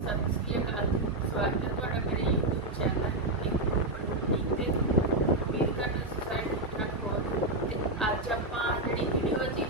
ਸਤਿ ਸ੍ਰੀ ਅਕਾਲ ਸਵਾਗਤ ਹੈ ਤੁਹਾਡਾ ਮੇਰੇ YouTube ਚੈਨਲ ਇੱਕ ਬੁਟੀਕ ਤੇ ਉਮੀਦ ਕਰਦਾ ਸੁਸਾਇਟੀ ਠੀਕ ਹੋ ਤੇ ਅੱਜ ਆਪਾਂ ਜਿਹੜੀ ਵੀਡੀਓ ਜੀ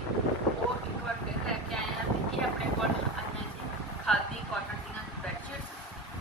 ਉਹ ਇੱਕ ਵਾਰ ਫਿਰ ਲੈ ਕੇ ਆਏ ਹਾਂ ਤੇ ਇਹ ਆਪਣੇ ਕੋਲ ਆਈਆਂ ਜੀ ਖਾਦੀ ਕਾਟਨ ਦੀਆਂ ਬੈਡਸ਼ੀਟਸ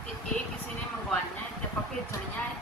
ਤੇ ਇਹ ਕਿਸੇ ਨੇ ਮੰਗਵਾਈਆਂ ਹੈ ਤੇ ਆਪਾਂ ਭੇਜਣੀਆਂ ਹੈ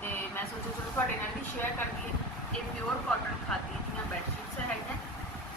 ਤੇ ਮੈਂ ਸੋਚਿਆ ਚਲੋ ਤੁਹਾਡੇ ਨਾਲ ਵੀ ਸ਼ੇਅਰ ਕਰ ਦਈਏ ਇਹ ਪਿਓਰ ਕਾਟਨ ਖਾਦੀ ਦੀਆਂ ਬੈਡਸ਼ੀਟਸ ਹੈਗੀਆਂ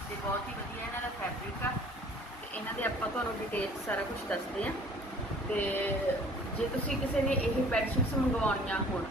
ਤੇ ਬਹੁਤ ਹੀ ਵਧੀਆ ਇਹਨਾਂ ਦਾ ਫੈਬਰਿਕ ਆ। ਤੇ ਇਹਨਾਂ ਦੇ ਆਪਾਂ ਤੁਹਾਨੂੰ ਡਿਟੇਲ ਸਾਰਾ ਕੁਝ ਦੱਸਦੇ ਹਾਂ ਤੇ ਜੇ ਤੁਸੀਂ ਕਿਸੇ ਨੇ ਇਹ ਬੈਡਸ਼ੀਟਸ ਮੰਗਵਾਉਣੀਆਂ ਹੋਣ,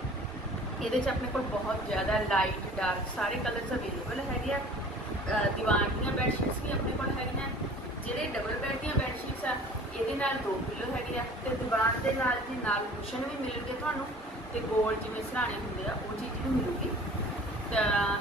ਇਹਦੇ 'ਚ ਆਪਣੇ ਕੋਲ ਬਹੁਤ ਜ਼ਿਆਦਾ ਲਾਈਟ ਡਾਰਕ ਸਾਰੇ ਕਲਰਸ ਅਵੇਲੇਬਲ ਹੈਗੇ ਆ। ਦੀਵਾਨ ਦੀਆਂ ਬੈਡਸ਼ੀਟਸ ਵੀ ਆਪਣੇ ਕੋਲ ਹੈਗੀਆਂ। ਜਿਹੜੇ ਡਬਲ ਬੈੱਡ ਦੀਆਂ ਬੈਡਸ਼ੀਟਸ ਆ, ਇਹਦੇ ਨਾਲ ਦੋ ਕਿਲੋ ਹੈਗੇ ਆ ਤੇ ਦੀਵਾਨ ਦੇ ਨਾਲ ਜੀ ਨਾਲ ਕੁਸ਼ਨ ਵੀ ਮਿਲਣਗੇ ਤੁਹਾਨੂੰ ਤੇ ਗੋਲ ਜਿਵੇਂ ਸਰਾਣੇ ਹੁੰਦੇ ਆ, ਉਹ ਚੀਜ਼ ਵੀ ਮਿਲੂਗੀ। ਤਾਂ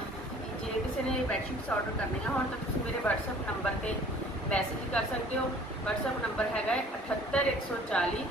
ਜੇ ਕਿਸੇ ਨੇ ਬੈਡਸ਼ੀਟਸ ਆਰਡਰ ਕਰਨੀਆਂ ਹੋਣ ਤਾਂ ਤੁਸੀਂ ਮੇਰੇ WhatsApp ਨੰਬਰ ਤੇ ਮੈਸੇਜ ਕਰ ਸਕਦੇ ਹੋ। WhatsApp ਨੰਬਰ ਹੈਗਾ ਹੈ 78140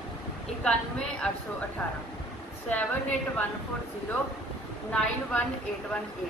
91818 7814091818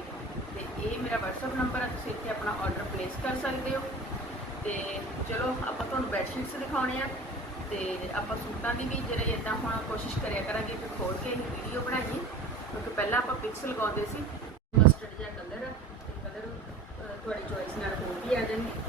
ਤੇ ਇਹ ਮੇਰਾ WhatsApp ਨੰਬਰ ਹੈ ਤੁਸੀਂ ਇੱਥੇ ਆਪਣਾ ਆਰਡਰ ਪਲੇਸ ਕਰ ਸਕਦੇ ਹੋ। ਤੇ ਚਲੋ, ਆਪਾਂ ਤੁਹਾਨੂੰ ਬੈਡਸ਼ੀਟਸ ਦਿਖਾਉਣੇ ਆ। ਤੇ ਆਪਾਂ ਸੂਟਾਂ ਦੀ ਵੀ ਜਿਹੜੇ ਇਦਾਂ ਹੁਣ ਕੋਸ਼ਿਸ਼ ਕਰਿਆ ਕਰਾਂਗੇ ਕਿ ਖੋਲ ਕੇ ਇਹ ਵੀਡੀਓ ਬਣਾਈਏ। ਕਿਉਂਕਿ ਪਹਿਲਾਂ ਆਪਾਂ ਪਿਕਸ ਲਗਾਉਂਦੇ ਸੀ। ਮਸਟਰਡ ਜਿਹਾ ਕਲਰ ਤੇ ਕਲਰ ਤੁਹਾਡੀ ਚੋਇਸ ਨਾਲ ਹੋਰ ਵੀ ਆ ਜਾਣਗੇ।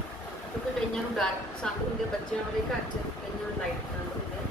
ਕਈਆਂ ਨੂੰ ਡਾਰਕ ਪਸੰਦ ਹੁੰਦੇ ਬੱਚਿਆਂ ਵਾਲੇ ਘਰ 'ਚ, ਕਈਆਂ ਨੂੰ ਲਾਈਟ ਪਸੰਦ ਹੁੰਦੇ ਆ।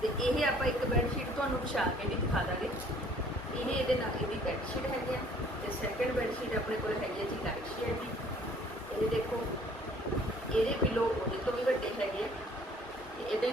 ਤੇ ਇਹ ਆਪਾਂ ਇੱਕ ਬੈੱਡ ਸ਼ੀਟ ਤੁਹਾਨੂੰ ਵਿਛਾ ਕੇ ਵੀ ਦਿਖਾ ਦਾਂਗੇ। ਇਹ ਇਹਦੇ ਨਾਲ ਇਹਦੀ ਬੈੱਡ ਸ਼ੀਟ ਹੈਗੀ ਆ ਤੇ ਸੈਕੰਡ ਬੈੱਡ ਸ਼ੀਟ ਆਪਣੇ ਕੋਲ ਹੈਗੀ ਹੈ ਜੀ ਲਾਈਟ ਸ਼ੇਡ ਦੀ ਇਹ ਦੇਖੋ, ਇਹਦੇ ਪਿਲੋ ਉਹਦੇ ਤੋਂ ਵੀ ਵੱਡੇ ਹੈਗੇ ਆ। ਤੇ ਇਹਦੇ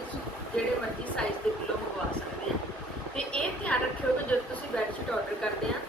ਜਿਹੜੇ ਮਰਜ਼ੀ ਸਾਈਜ਼ ਦੇ ਪਿਲੋ ਮੰਗਵਾ ਸਕਦੇ ਆ। ਤੇ ਇਹ ਧਿਆਨ ਰੱਖਿਓ ਕਿ ਜਦੋਂ ਤੁਸੀਂ ਬੈੱਡ ਸ਼ੀਟ ਆਰਡਰ ਕਰਦੇ ਆ,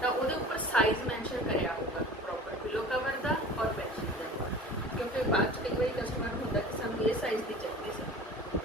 ਤਾਂ ਉਹਦੇ ਉੱਪਰ ਸਾਈਜ਼ ਮੈਂ ਕਰਿਆ ਹੋਊਗਾ ਪ੍ਰੋਪਰ ਪਿਲੋ ਕਵਰ ਦਾ ਔਰ ਬੈੱਡ ਸ਼ੀਟ ਦਾ ਕਿਉਂਕਿ ਬਾਅਦ ਚ ਕਈ ਵਾਰੀ ਕਸਟਮਰ ਹੁੰਦਾ ਕਿ ਸਾਨੂੰ ਇਹ ਸਾਈਜ਼ ਦੀ ਚਾਹੀਦੀ ਸੀ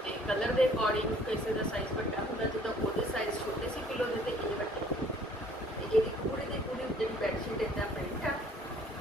ਤੇ ਕਲਰ ਦੇ ਅਕੋਰਡਿੰਗ ਕਿਸੇ ਦਾ ਸਾਈਜ਼ ਵੱਡਾ ਹੁੰਦਾ ਜਦੋਂ ਉਹਦੇ ਸਾਈਜ਼ ਛੋਟੇ ਸੀ ਪਿਲੋ ਦੇ ਤੇ ਇਹ ਵੱਡੇ ਤੇ ਇਹਦੀ ਪੂਰੀ ਦੀ ਪੂਰੀ ਜਿਹੜੀ ਬੈੱਡ ਸ਼ੀਟ ਇਦਾਂ ਪ੍ਰਿੰਟ ਆ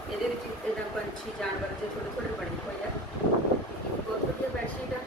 ਇਹਦੇ ਵਿੱਚ ਇਦਾਂ ਪੰਛੀ, ਜਾਨਵਰ ਜੇ ਥੋੜੇ ਥੋੜੇ ਬਣੇ ਹੋਏ ਆ। ਇਹ ਬਹੁਤ ਵਧੀਆ ਬੈਡਸ਼ੀਟ ਆ।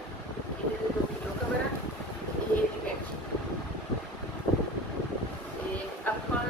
ਇਹਦੇ ਦੇ ਦੋ ਪਿਲੋ ਕਵਰ ਆ ਇਹ ਇਹਦੀ ਬੈਡਸ਼ੀਟ ਤੇ ਆਪਾਂ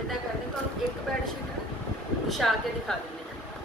ਇਦਾਂ ਕਰਦੇ ਤੁਹਾਨੂੰ ਇੱਕ ਬੈਡਸ਼ੀਟ ਵਿਛਾ ਕੇ ਦਿਖਾ ਦਿੰਦੇ ਹਾਂ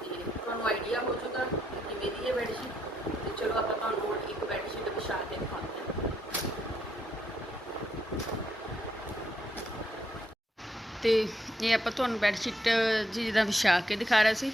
ਤੇ ਤੁਹਾਨੂੰ ਆਈਡੀਆ ਹੋ ਜਾਊਗਾ ਕਿ ਕਿਵੇਂ ਦੀ ਹੈ ਬੈੱਡ ਸ਼ੀਟ ਤੇ ਚਲੋ ਆਪਾਂ ਤੁਹਾਨੂੰ ਹੁਣ ਇੱਕ ਬੈੱਡ ਸ਼ੀਟ ਵਿਛਾ ਕੇ ਦਿਖਾਉਂਦੇ ਹਾਂ ਤੇ ਇਹ ਆਪਾਂ ਤੁਹਾਨੂੰ ਬੈੱਡ ਸ਼ੀਟ ਜੀ, ਜਿੱਦਾਂ ਵਿਛਾ ਕੇ ਦਿਖਾ ਰਿਹਾ ਸੀ।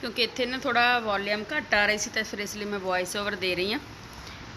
ਕਿਉਂਕਿ ਇੱਥੇ ਨਾ ਥੋੜਾ ਵੋਲਿਊਮ ਘੱਟ ਆ ਰਹੀ ਸੀ, ਤਾਂ ਫਿਰ ਇਸ ਲਈ ਮੈਂ ਵੌਇਸ ਓਵਰ ਦੇ ਰਹੀ ਹਾਂ।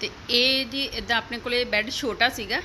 ਤੇ ਇਹ ਜੀ, ਇਦਾਂ ਆਪਣੇ ਕੋਲੇ ਬੈੱਡ ਛੋਟਾ ਸੀਗਾ।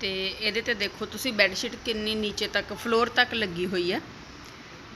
ਤੇ ਇਹਦੇ ਤੇ ਦੇਖੋ ਤੁਸੀਂ ਬੈੱਡ ਸ਼ੀਟ ਕਿੰਨੀ ਨੀਚੇ ਤੱਕ ਫਲੋਰ ਤੱਕ ਲੱਗੀ ਹੋਈ ਆ।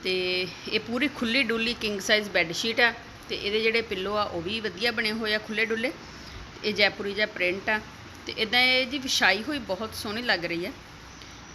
ਤੇ ਇਹ ਪੂਰੀ ਖੁੱਲੀ ਡੁੱਲੀ ਕਿੰਗ ਸਾਈਜ਼ ਬੈੱਡ ਸ਼ੀਟ ਆ। ਤੇ ਇਹਦੇ ਜਿਹੜੇ ਪਿੱਲੋ ਆ, ਉਹ ਵੀ ਵਧੀਆ ਬਣੇ ਹੋਏ ਆ ਖੁੱਲੇ ਡੁੱਲੇ। ਇਹ ਜੈਪੁਰੀ ਜਿਹਾ ਪ੍ਰਿੰਟ ਆ। ਤੇ ਇਦਾਂ ਇਹ ਜੀ ਵਿਛਾਈ ਹੋਈ ਬਹੁਤ ਸੋਹਣੀ ਲੱਗ ਰਹੀ ਆ।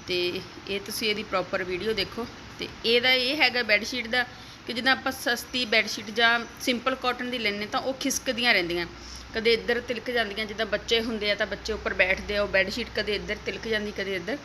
ਤੇ ਇਹ ਤੁਸੀਂ ਇਹਦੀ ਪ੍ਰੋਪਰ ਵੀਡੀਓ ਦੇਖੋ। ਤੇ ਇਹਦਾ ਇਹ ਹੈਗਾ ਬੈੱਡ ਸ਼ੀਟ ਦਾ ਕਿ ਜਿੱਦਾਂ ਆਪਾਂ ਸਸਤੀ ਬੈੱਡ ਸ਼ੀਟ ਜਾਂ ਸਿੰਪਲ ਕਾਟਨ ਦੀ ਲੈਣੇ ਤਾਂ ਉਹ ਖਿਸਕਦੀਆਂ ਰਹਿੰਦੀਆਂ। ਕਦੇ ਇੱਧਰ ਤਿਲਕ ਜਾਂਦੀਆਂ, ਜਿੱਦਾਂ ਬੱਚੇ ਹੁੰਦੇ ਆ ਤਾਂ ਬੱਚੇ ਉੱਪਰ ਬੈਠਦੇ ਆ, ਉਹ ਬੈੱਡ ਸ਼ੀਟ ਕਦੇ ਇੱਧਰ ਤਿਲਕ ਜਾਂਦੀ, ਕਦੇ ਇੱਧਰ।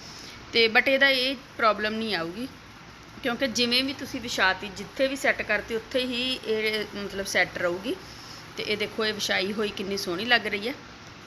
ਤੇ ਬਟ ਇਹਦਾ ਇਹ ਪ੍ਰੋਬਲਮ ਨਹੀਂ ਆਊਗੀ। ਕਿਉਂਕਿ ਜਿਵੇਂ ਵੀ ਤੁਸੀਂ ਵਿਛਾਤੀ, ਜਿੱਥੇ ਵੀ ਸੈੱਟ ਕਰਤੀ, ਉੱਥੇ ਹੀ ਇਹ ਮਤਲਬ ਸੈੱਟ ਰਹੂਗੀ। ਤੇ ਇਹ ਦੇਖੋ, ਇਹ ਵਿਛਾਈ ਹੋਈ ਕਿੰਨੀ ਸੋਹਣੀ ਲੱਗ ਰਹੀ ਹੈ।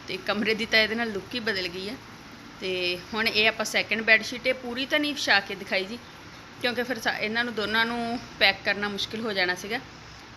ਤੇ ਕਮਰੇ ਦੀ ਤਾਂ ਇਹਦੇ ਨਾਲ ਲੁੱਕ ਹੀ ਬਦਲ ਗਈ ਹੈ। ਤੇ ਹੁਣ ਇਹ ਆਪਾਂ ਸੈਕੰਡ ਬੈੱਡ ਸ਼ੀਟ ਇਹ ਪੂਰੀ ਤਾਂ ਨਹੀਂ ਵਿਛਾ ਕੇ ਦਿਖਾਈ ਜੀ ਕਿਉਂਕਿ ਫਿਰ ਸਾ- ਇਹਨਾਂ ਨੂੰ ਦੋਨਾਂ ਨੂੰ ਪੈਕ ਕਰਨਾ ਮੁਸ਼ਕਿਲ ਹੋ ਜਾਣਾ ਸੀਗਾ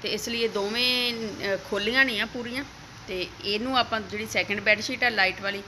ਤੇ ਇਸ ਲਈ ਇਹ ਦੋਵੇਂ ਅ, ਖੋਲੀਆਂ ਨਹੀਂ ਆ ਪੂਰੀਆਂ ਤੇ ਇਹਨੂੰ ਆਪਾਂ ਜਿਹੜੀ ਸੈਕੰਡ ਬੈੱਡ ਸ਼ੀਟ ਆ ਲਾਈਟ ਵਾਲੀ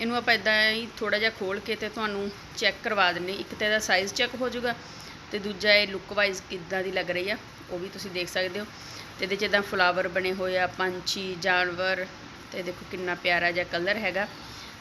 ਇਹਨੂੰ ਆਪਾਂ ਇਦਾਂ ਹੀ ਥੋੜਾ ਜਿਹਾ ਖੋਲ ਕੇ ਤੇ ਤੁਹਾਨੂੰ ਚੈੱਕ ਕਰਵਾ ਦਿੰਨੇ ਇੱਕ ਤਾਂ ਇਹਦਾ ਸਾਈਜ਼ ਚੈੱਕ ਹੋ ਜਾਊਗਾ ਤੇ ਦੂਜਾ ਇਹ ਲੁੱਕ ਵਾਈਜ਼ ਕਿੱਦਾਂ ਦੀ ਲੱਗ ਰਹੀ ਆ ਉਹ ਵੀ ਤੁਸੀਂ ਦੇਖ ਸਕਦੇ ਹੋ। ਤੇ ਇਹਦੇ 'ਚ ਇਦਾਂ ਫਲਾਵਰ ਬਣੇ ਹੋਏ ਆ ਪੰਛੀ ਜਾਨਵਰ ਤੇ ਦੇਖੋ ਕਿੰਨਾ ਪਿਆਰਾ ਜਿਹਾ ਕਲਰ ਹੈਗਾ।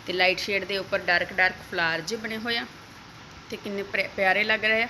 ਤੇ ਲਾਈਟ ਸ਼ੇਡ ਦੇ ਉੱਪਰ ਡਾਰਕ ਡਾਰਕ ਫਲਾਰ ਜਿਹੇ ਬਣੇ ਹੋਏ ਆ ਤੇ ਕਿੰਨੇ ਪਿਆ- ਪਿਆਰੇ ਲੱਗ ਰਹੇ ਆ।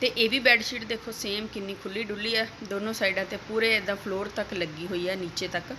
ਤੇ ਇਹ ਵੀ ਬੈੱਡ ਸ਼ੀਟ ਦੇਖੋ ਸੇਮ ਕਿੰਨੀ ਖੁੱਲੀ ਡੁੱਲੀ ਆ। ਦੋਨੋਂ ਸਾਈਡਾਂ ਤੇ ਪੂਰੇ ਇਦਾਂ ਫਲੋਰ ਤੱਕ ਲੱਗੀ ਹੋਈ ਆ, ਨੀਚੇ ਤੱਕ।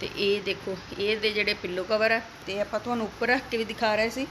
ਤੇ ਇਹ ਦੇਖੋ, ਇਹ ਦੇ ਜਿਹੜੇ ਪਿੱਲੋ ਕਵਰ ਆ, ਤੇ ਆਪਾਂ ਤੁਹਾਨੂੰ ਉੱਪਰ ਰੱਖ ਕੇ ਵੀ ਦਿਖਾ ਰਹੇ ਸੀ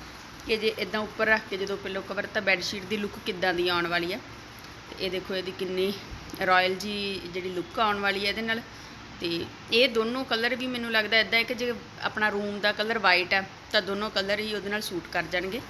ਕਿ ਜੇ ਇਦਾਂ ਉੱਪਰ ਰੱਖ ਕੇ ਜਦੋਂ ਪਿੱਲੋ ਕਵਰ ਤਾਂ ਬੈੱਡ ਸ਼ੀਟ ਦੀ ਲੁੱਕ ਕਿੱਦਾਂ ਦੀ ਆਉਣ ਵਾਲੀ ਆ। ਤੇ ਇਹ ਦੇਖੋ, ਇਹਦੀ ਕਿੰਨੀ ਰਾਇਲ ਜੀ ਜਿਹੜੀ ਲੁੱਕ ਆਉਣ ਵਾਲੀ ਆ ਇਹਦੇ ਨਾਲ। ਤੇ ਇਹ ਦੋਨੋਂ ਕਲਰ ਵੀ ਮੈਨੂੰ ਲੱਗਦਾ ਇਦਾਂ ਹੈ ਕਿ ਜੇ ਆਪਣਾ ਰੂਮ ਦਾ ਕਲਰ ਵਾਈਟ ਆ ਤਾਂ ਦੋਨੋਂ ਕਲਰ ਹੀ ਉਹਦੇ ਨਾਲ ਸੂਟ ਕਰ ਜਾਣਗੇ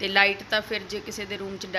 ਤੇ ਲਾਈਟ ਤਾਂ ਫਿਰ ਜੇ ਕਿਸੇ ਦੇ ਰੂਮ 'ਚ